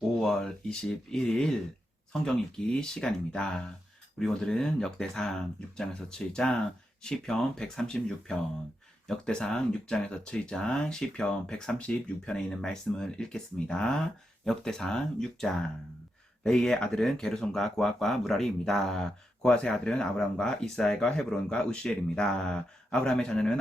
5월 21일 성경 읽기 시간입니다. 우리 오늘은 역대상 6장에서 7장, 시편 136편, 역대상 6장에서 7장, 시편 136편에 있는 말씀을 읽겠습니다. 역대상 6장. 레이의 아들은 게르손과 고앗과 무라리입니다. 고앗의 아들은 아브람과 이스라엘과 헤브론과 우시엘입니다. 아브람의 자녀는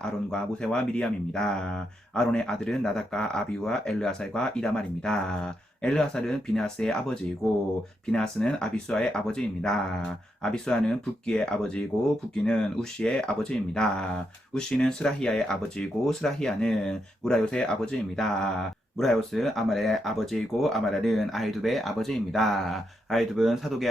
아론과 모세와 미리암입니다. 아론의 아들은 나답과 아비우와 엘르아살과 이다말입니다. 엘르아살은 비나스의 아버지이고 비나스는 아비수아의 아버지입니다. 아비수아는 붓기의 아버지이고 붓기는 우시의 아버지입니다. 우시는 스라히아의 아버지이고 스라히아는 우라요스의 아버지입니다. 무라요스는 아말의 아버지이고 아말은 아이두베의 아버지입니다. 아이두브는 사독의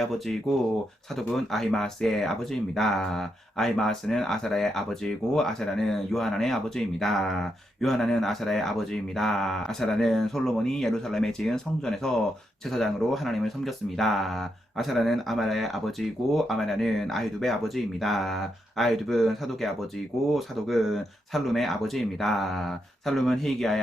아버지이고 사독은 아히마스의 아버지입니다. 아히마스는 아사라의 아버지이고 아사라는 요하난의 아버지입니다. 요하난은 아사라의 아버지입니다. 아사라는 솔로몬이 예루살렘에 지은 성전에서 제사장으로 하나님을 섬겼습니다. 아사라는 아마라의 아버지이고 아마라는 아이두베의 아버지입니다. 아이두브는 사독의 아버지이고 사독은 살룸의 아버지입니다. 살룸은 힐기야의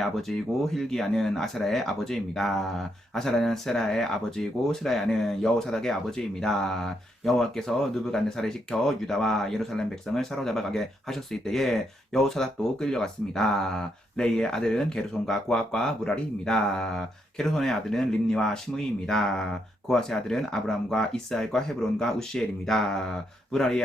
아버지이고 힐기야는 아사라의 아버지입니다. 아사라는 세라의 아버지이고 스라야는 여호사닥의 아버지입니다. 여호와께서 누부갓네살을 시켜 유다와 예루살렘 백성을 사로잡아 가게 하셨을 때에 여호사닥도 끌려갔습니다. 레이의 아들은 게르손과 고앗과 무라리입니다. 게르손의 아들은 림니와 시므이입니다. 고앗의 아들은 아브람과 이스라엘과 헤브론과 우시엘입니다. 무라리의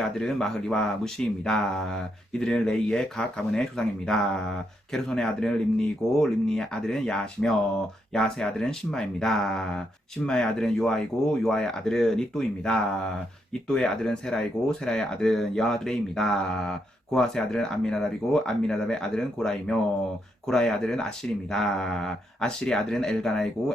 아들은 마흘리와 무시입니다. 이들은 레이의 각 가문의 조상입니다. 게르손의 아들은 림니이고 림니의 아들은 야시며 야스의 아들은 신마입니다. 신마의 아들은 요아이고 요아의 아들은 이또입니다. 이또의 아들은 세라이고 세라의 아들은 여아드레입니다. 고아스의 아들은 암미나답이고 암미나답의 아들은 고라이며 고라의 아들은 아실입니다. 아실의 아들은 엘가나이고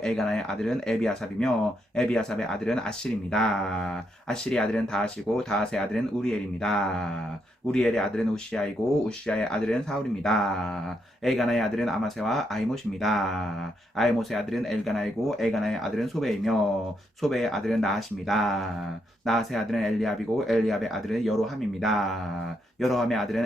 엘가나의 아들은 에비아삽이며 에비아삽의 아들은 아실입니다. 아실의 아들은 다하시고 다하스의 아들은 우리엘입니다. 우리엘의 아들은 우시아이고 우시아의 아들은 사울입니다. 엘가나의 아들은 아마세와 아이못입니다. 아이못의 아들은 엘가나이고 엘가나의 아들은 소베이며 소베의 아들은 나하십니다. 나하스의 아들은 엘리압이고 엘리압의 아들은 여로함입니다. 여로함의 아들은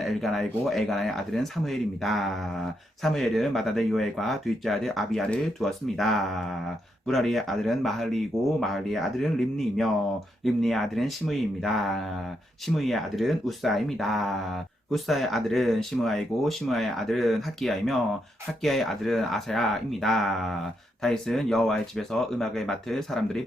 엘가나이고 엘가나의 아들은 사무엘입니다. 사무엘 은 마다데 요엘과 둘째 아들 아비야를 두었습니다. 무라리의 아들은 마할리이고 마할리의 아들은 림니이며 림니의 아들은 시므이입니다. 시므이의 아들은 우사입니다. 우사의 아들은 시므아이고 시므아의 아들은 학기야이며 학기야의 아들은 아사야입니다. 다윗은 여호와의 집에서 음악을 맡을 사람들이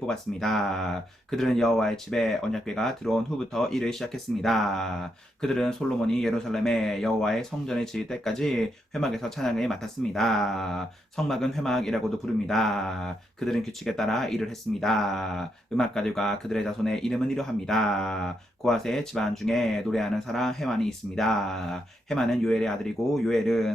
뽑았습니다. 그들은 여호와의 집에 언약궤가 들어온 후부터 일을 시작했습니다. 그들은 솔로몬이 예루살렘에 여호와의 성전을 지을 때까지 회막에서 찬양을 맡았습니다. 성막은 회막이라고도 부릅니다. 그들은 규칙에 따라 일을 했습니다. 음악가들과 그들의 자손의 이름은 이러합니다. 고아세 집안 중에 노래하는 사람 헤만이 있습니다. 헤만은 요엘의 아들이고 요엘은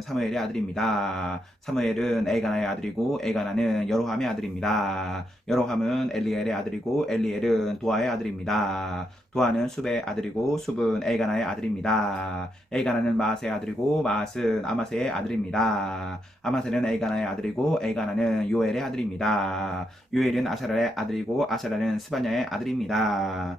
사무엘의 아들입니다. 사무엘은 엘가나의 아들이고 엘가나는 여로함의 아들입니다. 여로함은 엘리엘의 아들이고 엘리엘은 도아의 아들입니다. 도아는 숲의 아들이고 숲은 엘가나의 아들입니다. 엘가나는 마아스의 아들이고 마아스는 아마세의 아들입니다. 아마세는 엘가나의 아들이고 엘가나는 요엘의 아들입니다. 요엘은 아사라의 아들이고 아사라는 스바냐의 아들입니다.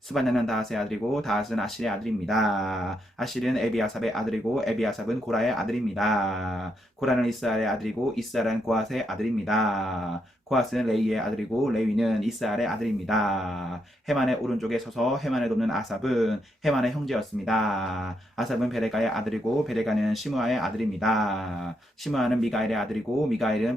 스바냐는 다하스의 아들이고 다하스는 아실의 아들입니다. 아실은 에비아삽의 아들이고 에비아삽은 고라의 아들입니다. 고라는 이스라엘의 아들이고 이스라엘은 고아스의 아들입니다. 고아스는 레이의 아들이고 레위는 이스라엘의 아들입니다. 헤만의 오른쪽에 서서 헤만을 돕는 아삽은 헤만의 형제였습니다. 아삽은 베레가의 아들이고 베레가는 시므아의 아들입니다. 시므아는 미가엘의 아들이고 미가엘은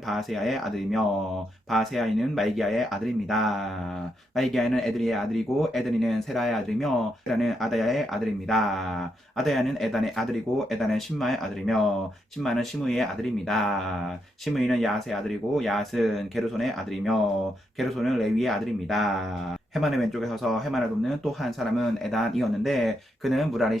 바세야의 아들이며 바세야이는 말기야의 아들입니다. 말기야는 에드리의 아들이고 에드리는 세라의 아들이며 세라는 아다야의 아들입니다. 아다야는 에단의 아들이고 에단은 신마의 아들이며 신마는 시므이의 아들입니다. 시므이는 야스의 아들이고 야스는 게르손의 아들이며 게르손은 레위의 아들입니다. 헤만의 왼쪽에 서서 헤만을 돕는 또 한 사람은 에단이었는데 그는 무라리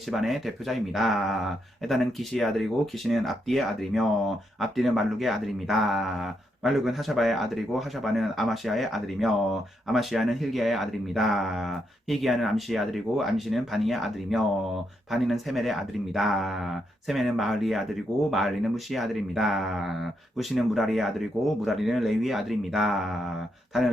집안의 대표자입니다. 에단은 기시의 아들이고 기시는 압디의 아들이며 압디는 말룩의 아들입니다. 말룩은 하샤바의 아들이고 하샤바는 아마시아의 아들이며 아마시아는 힐기야의 아들입니다. 힐기야는 암시의 아들이고 암시는 바니의 아들이며 바니는 세멜의 아들입니다. 세멜은 마을리의 아들이고 마을리는 무시의 아들입니다. 무시는 무라리의 아들이고 무라리는 레위의 아들입니다. 다른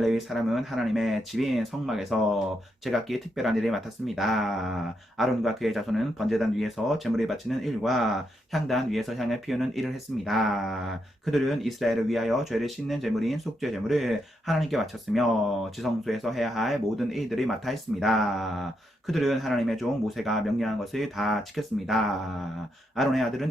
레위 사람은 하나님의 집인 성막에서 제각기 특별한 일을 맡았습니다. 아론과 그의 자손은 번제단 위에서 제물을 바치는 일과 향단 위에서 향을 피우는 일을 했습니다. 그들은 이스라엘을 위하여 죄를 죄를 씻는 제물인 속죄 제물을 하나님께 바쳤으며 지성소에서 해야 할 모든 일들을 맡아 했습니다. 그들은 하나님의 종 모세가 명령한 것을 다 지켰습니다. 아론의 아들은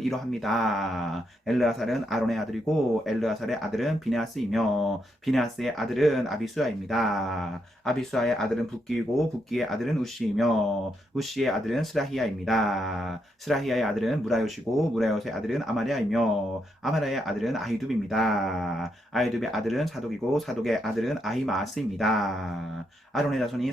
이러합니다. 엘르아살은 아론의 아들이고 엘르아살의 아들은 비네아스이며 비네아스의 아들은 아비수아입니다. 아비수아의 아들은 붓기이고 붓기의 아들은 우시이며 우시의 아들은 스라히야입니다. 스라히야의 아들은 무라요시고 무라요스의 아들은 아마리아이며 아마리아의 아들은 아히둡입니다. 아히둡의 아들은 사독이고 사독의 아들은 아히마아스입니다. 아론의 자손이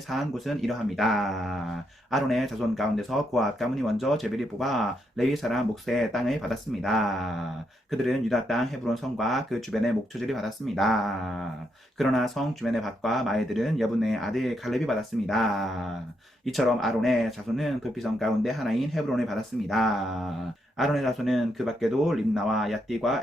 사한 곳은 이러합니다. 아론의 자손 가운데서 고앗 가문이 먼저 제비를 뽑아 레위 사람 목세의 땅을 받았습니다. 그들은 유다 땅 헤브론 성과 그 주변의 목초지를 받았습니다. 그러나 성 주변의 밭과 마을들은 여분의 아들 갈렙이 받았습니다. 이처럼 아론의 자손은 도피성 가운데 하나인 헤브론을 받았습니다. 아론의 자손은 그 밖에도 림나와 야띠과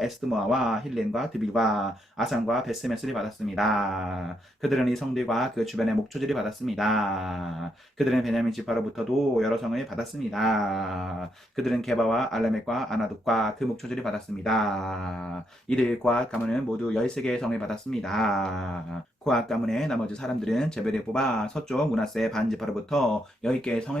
에스드모아와 힐렌과 드빌과 아산과 베스메스를 받았습니다. 그들은 이 성들과 그 주변의 목초지를 받았습니다. 그들은 베냐민 지파로부터도 여러 성을 받았습니다. 그들은 게바와 알레멕과 아나둑과 그 목초지를 받았습니다. 이들과 가문은 모두 13개의 성을 받았습니다. 코앗 가문의 나머지 사람들은 제베를 뽑아 서쪽 문하세 반지파로부터 10개의 성을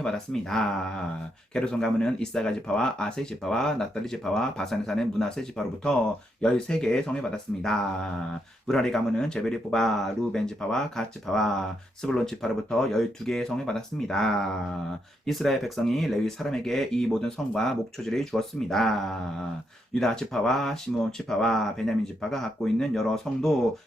받았습니다. 게르손 가문은 이사가 지파와 아세 지파와 납달리 지파와 바산에 사는 문하세 지파로부터 13개의 성을 받았습니다. 무라리 가문은 제베를 뽑아 루벤 지파와 갓 지파와 스불론 지파로부터 12개의 성을 받았습니다. 이스라엘 백성이 레위 사람에게 이 모든 성과 목초지를 주었습니다. 유다 지파와 시므온 지파와 베냐민 지파가 갖고 있는 여러 성도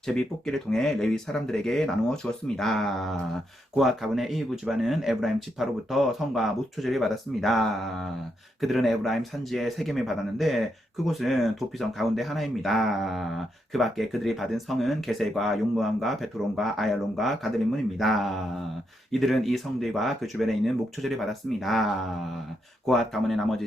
제비 뽑기를 통해 레위 사람들에게 나누어 주었습니다. 고앗 가문의 일부 집안은 에브라임 지파로부터 성과 목초지를 받았습니다. 그들은 에브라임 산지에 세겜을 받았는데 그곳은 도피성 가운데 하나입니다. 그 밖에 그들이 받은 성은 게셀과 용무함과 베토론과 아얄론과 가드림문입니다. 이들은 이 성들과 그 주변에 있는 목초지를 받았습니다. 고앗 가문의 나머지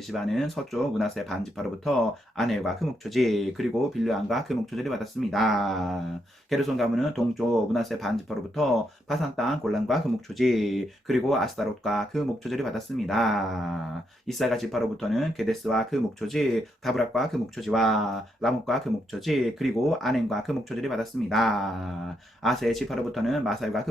집안은 서쪽 문하세 반지파로부터 아넬과 그 목초지 그리고 빌르안과 그 목초지를 받았습니다. 게르손 가문은 동쪽 문하세 반지파로부터 바산 땅 골란과 그 목초지 그리고 아스타롯과 그 목초지를 받았습니다. 이사가 지파로부터는 게데스와 그 목초지 다브락과 그 목초지와 라못과 그 목초지 그리고 아넨과 그 목초지를 받았습니다. 아세 지파로부터는 마살과 그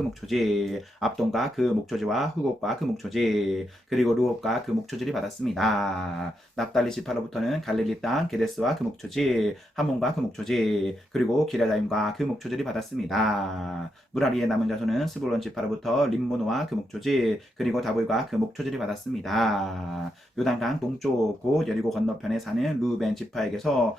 목초지 압동과 그 목초지와 후곡과 그 목초지 그리고 루옵과 그 목초지를 받았습니다. 납달리 지파로부터는 갈릴리 땅 게데스와 그 목초지 함몬과 그 목초지 그리고 기라다임과 그 목초지를 받았습니다. 무라리의 남은 자손은 스불론 지파로부터 림모노와 그 목초지 그리고 다볼과 그 목초지를 받았습니다. 요단강 동쪽 곧 여리고 건너편에 사는 루벤 지파에게서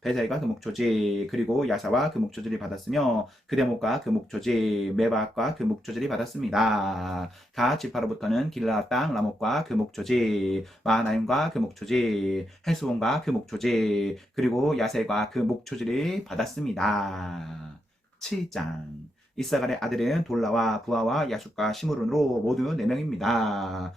베셀과 그 목초지 그리고 야사와 그 목초지를 받았으며 그대목과 그 목초지 메박과 그 목초지를 받았습니다. 가 지파로부터는 길라 땅 라못과 그 목초지 마나임과 그 목초지 헤스온과 그 목초지 그리고 야셀과 그 목초지를 받았습니다. 7장 이사갈의 아들은 돌라와 부하와 야숫과 시므론으로 모두 4명입니다.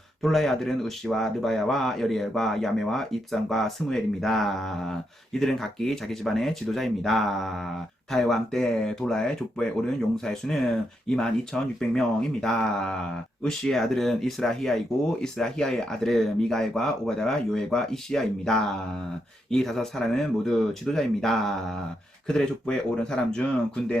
돌라의 아들은 우시와 느바야와 여리엘과 야메와 입산과 스무엘입니다. 이들은 각기 자기 집안의 지도자입니다. 다혜왕 때 돌라의 족보에 오른 용사의 수는 22,600명입니다. 우시의 아들은 이스라히야이고 이스라히야의 아들은 미가엘과 오바다와 요엘과 이시야입니다. 이 다섯 사람은 모두 지도자입니다. 그들의 족보에 오른 사람 중 군대에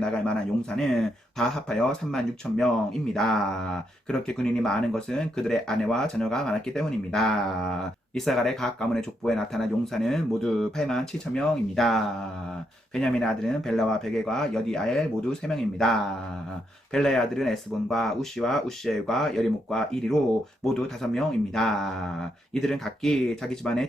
나갈 만한 용사는 다 합하여 3만 6천 명입니다. 그렇게 군인이 많은 것은 그들의 아내와 자녀가 많았기 때문입니다. 이사갈의 각 가문의 족보에 나타난 용사는 모두 8만 7천 명입니다. 베냐민의 아들은 벨라와 베게과 여디아엘 모두 3명입니다. 벨라의 아들은 에스본과 우시와 우시엘과 여리목과 이리로 모두 5명입니다. 이들은 각기 자기 집안의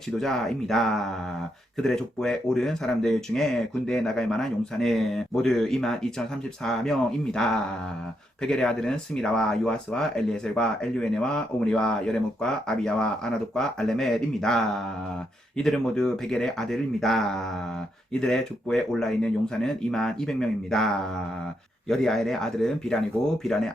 지도자입니다. 그들의 족보에 오른 사람들 중에 군대에 나갈 만한 용사는 모두 2만 2,034명입니다. 베겔의 아들은 스미라와 요아스와 엘리에셀과 엘류에네와 오므리와 여레목과 아비야와 아나독과 알레멜 입니다. 이들은 모두 베겔의 아들입니다. 이들의 족보에 올라있는 용사는 2만 200명입니다. 여리아엘의 아들은 비란이고 비란의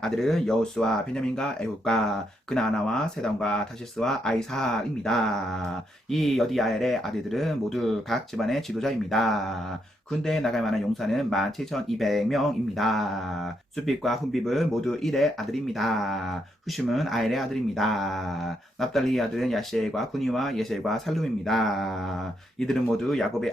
아들은 여우스와 베냐민과 에훗과 그나아나와 세단과 다시스와 아이사입니다. 이 여디아엘의 아들들은 모두 각 집안의 지도자입니다. 군대에 나갈 만한 용사는 17,200명입니다. 숫빛과 훈빛은 모두 1의 아들입니다. 후심은 아엘의 아들입니다. 납달리의 아들은 야시엘과 구니와 예셀과 살룸입니다. 이들은 모두 야곱의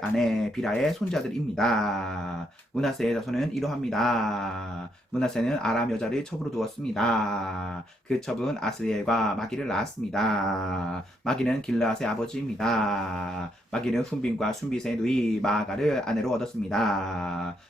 아내 비라의 손자들입니다. 문하세의 자손은 이러합니다. 문하세는 아람 여자를 첩으로 두었습니다. 그 첩은 아스리엘과 마기를 낳았습니다. 마기는 길라앗의 아버지입니다. 마기는 훈빈과 순빛의 누이 마아가를 아내로 얻었습니다.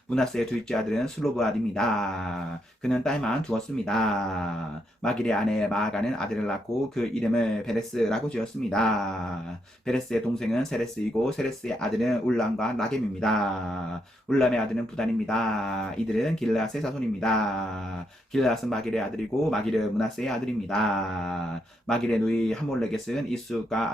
문하세의 둘째 아들은 슬로브아드입니다. 그는 딸만 두었습니다. 마길의 아내 마아가는 아들을 낳고 그 이름을 베레스라고 지었습니다. 베레스의 동생은 세레스이고 세레스의 아들은 울람과 라겜입니다. 울람의 아들은 부단입니다. 이들은 길라앗의 자손입니다. 길라앗은 마길의 아들이고 마길은 문하세의 아들입니다. 마길의 누이 하몰레겟은 이수과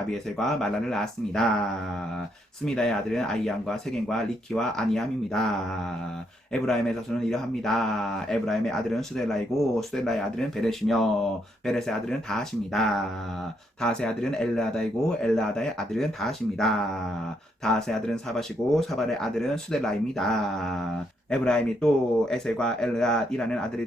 아비에셀과 말란을 낳았습니다. 스미다의 아들은 아이암과 세겐과 리키와 아니암입니다. 에브라임의 자손은 이러합니다. 에브라임의 아들은 수델라이고 수델라의 아들은 베렛이며 베렛의 아들은 다하십니다. 다하스의 아들은 엘라다이고 엘라다의 아들은 다하십니다. 다하스의 아들은 사바시고 사발의 아들은 수델라입니다. 에브라임이 또 에셀과 엘르앗이라는 아들이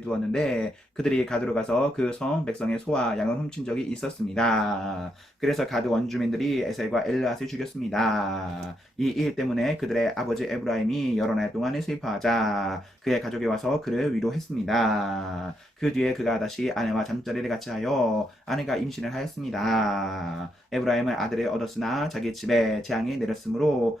두었는데 그들이 가드로 가서 그 성 백성의 소와 양을 훔친 적이 있었습니다. 그래서 가드 원주민들이 에셀과 엘르앗을 죽였습니다. 이 일 때문에 그들의 아버지 에브라임이 여러 날 동안에 슬퍼하자 그의 가족이 와서 그를 위로했습니다. 그 뒤에 그가 다시 아내와 잠자리를 같이 하여 아내가 임신을 하였습니다. 에브라임은 아들을 얻었으나 자기 집에 재앙이 내렸으므로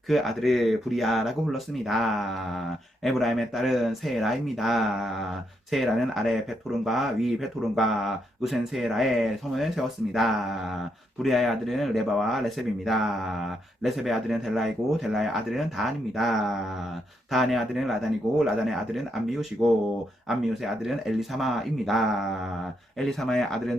그 아들을 부리아라고 불렀습니다. 에브라임의 딸은 세라입니다. 세라는 아래 베토론과 위 베토론과 우센 세라의 성을 세웠습니다. 부리아의 아들은 레바와 레셉입니다. 레셉의 아들은 델라이고 델라의 아들은 다한입니다. 다한의 아들은 라단이고 라단의 아들은 암미웃이고 암미웃의 아들은 엘리사마입니다. 엘리사마의 아들은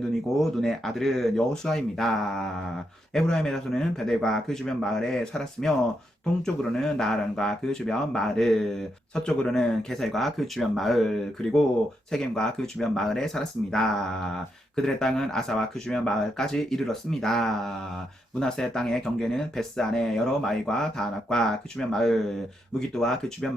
눈이고 눈의 아들은 여호수아입니다. 에브라임의 자손은 베델과 그 주변 마을에 살았으며 동쪽으로는 나아란과 그 주변 마을, 서쪽으로는 게살과 그 주변 마을, 그리고 세겜과 그 주변 마을에 살았습니다. 그들의 땅은 아사와 그 주변 마을까지 이르렀습니다. 문하세 땅의 경계는 베스 안에 여러 마을과 다낙과 그 주변 마을, 무기토와 그 주변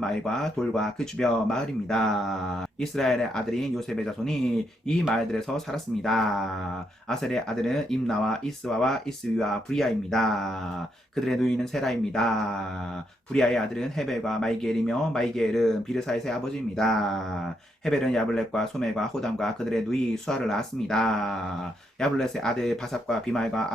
마을과 돌과 그 주변 마을입니다. 이스라엘의 아들인 요셉의 자손이 이 마을들에서 살았습니다. 아셀의 아들은 임나와 이스와와 이스위와 브리아입니다. 그들의 누이는 세라입니다. 브리아의 아들은 헤벨과 마이게엘이며 마이게엘은 비르사이의 아버지입니다. 헤벨은 야블렛과 소멜과 호담과 그들의 누이 수아를 낳았습니다. 야블렛의 아들 바삽과 비말과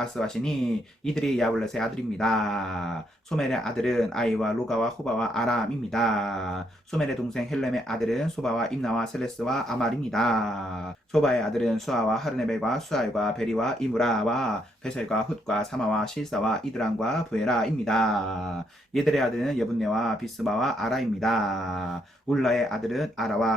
아스와시니 이들이 야블렛의 아들입니다. 소멜의 아들은 아이와 로가와 호바와 아람입니다. 소멜의 동생 헬렘의 아들은 소바와 임나와 셀레스와 아말입니다. 소바의 아들은 수아와 하르네벨과 수알과 베리와 이무라와 베셀과 훗과 사마와 실사와 이드랑과 부에라입니다. 얘들의 아들은 예분네와 비스바와 아라입니다. 울라의 아들은 아라와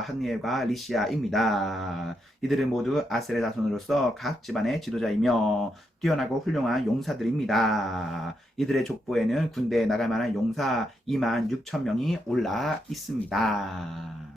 한니엘과 리시아입니다. 이들은 모두 아셀의 자손으로서 각 집안의 지도자이며 뛰어나고 훌륭한 용사들입니다. 이들의 족보에는 군대에 나갈 만한 용사 2만 6천 명이 올라 있습니다.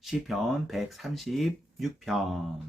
시편 136편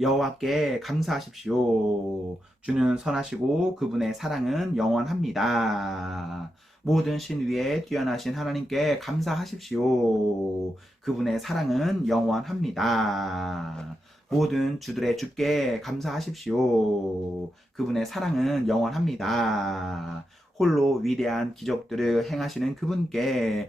여호와께 감사하십시오. 주는 선하시고 그분의 사랑은 영원합니다. 모든 신 위에 뛰어나신 하나님께 감사하십시오. 그분의 사랑은 영원합니다. 모든 주들의 주께 감사하십시오. 그분의 사랑은 영원합니다. 홀로 위대한 기적들을 행하시는 그분께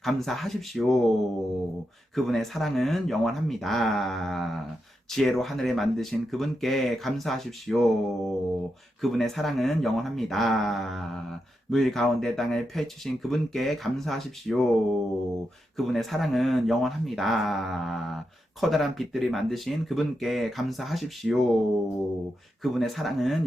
감사하십시오. 그분의 사랑은 영원합니다. 지혜로 하늘을 만드신 그분께 감사하십시오. 그분의 사랑은 영원합니다. 물 가운데 땅을 펼치신 그분께 감사하십시오. 그분의 사랑은 영원합니다. 커다란 빛들을 만드신 그분께 감사하십시오. 그분의 사랑은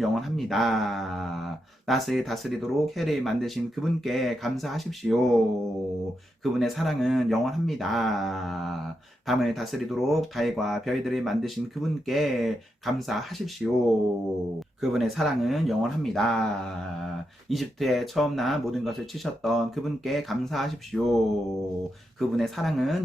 영원합니다. 낯을 다스리도록 해를 만드신 그분께 감사하십시오. 그분의 사랑은 영원합니다. 밤을 다스리도록 달과 별들을 만드신 그분께 감사하십시오. 그분의 사랑은 영원합니다. 이집트에 처음 난 모든 것을 치셨던 그분께 감사하십시오. 그분의 사랑은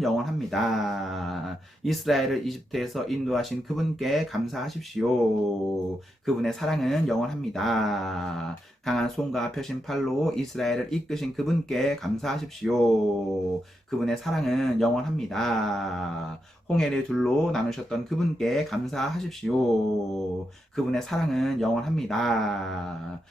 영원합니다. 이스라엘을 이집트에서 인도하신 그분께 감사하십시오. 그분의 사랑은 영원합니다. 강한 손과 펴신 팔로 이스라엘을 이끄신 그분께 감사하십시오. 그분의 사랑은 영원합니다. 홍해를 둘로 나누셨던 그분께 감사하십시오. 그분의 사랑은 영원합니다.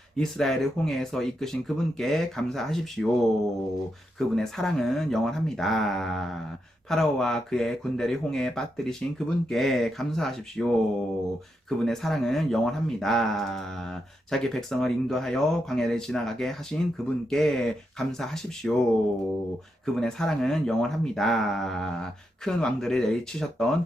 이스라엘을 홍해에서 이끄신 그분께 감사하십시오. 그분의 사랑은 영원합니다. 파라오와 그의 군대를 홍해에 빠뜨리신 그분께 감사하십시오. 그분의 사랑은 영원합니다. 자기 백성을 인도하여 광야를 지나가게 하신 그분께 감사하십시오. 그분의 사랑은 영원합니다. 큰 왕들을 내리치셨던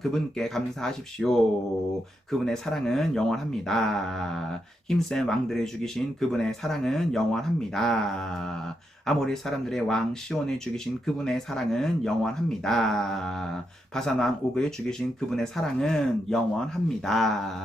그분께 감사하십시오. 그분의 사랑은 영원합니다. 힘센 왕들을 죽이신 그분의 사랑은 영원합니다. 아모리 사람들의 왕 시온을 죽이신 그분의 사랑은 영원합니다. 바산 왕 옥을 죽이신 그분의 사랑은 영원합니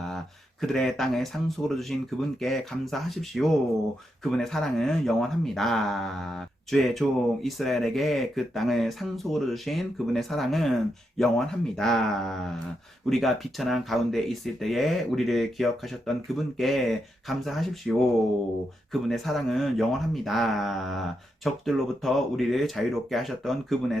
다. 그들의 땅을 상속으로 주신 그분께 감사하십시오. 그분의 사랑은 영원합니다. 주의 종 이스라엘에게 그 땅을 상속으로 주신 그분의 사랑은 영원합니다. 우리가 비천한 가운데 있을 때에 우리를 기억하셨던 그분께 감사하십시오. 그분의 사랑은 영원합니다. 적들로부터 우리를 자유롭게 하셨던 그분의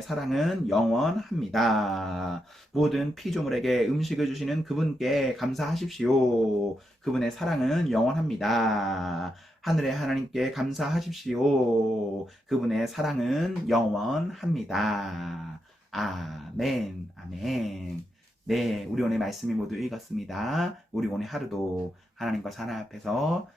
사랑은 영원합니다. 모든 피조물에게 음식을 주시는 그분께 감사하십시오. 그분의 사랑은 영원합니다. 하늘의 하나님께 감사하십시오. 그분의 사랑은 영원합니다. 아멘, 아멘. 네, 우리 오늘 말씀이 모두 읽었습니다. 우리 오늘 하루도 하나님과 사랑 앞에서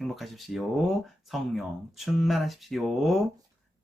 행복하십시오. 성령 충만하십시오.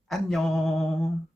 안녕.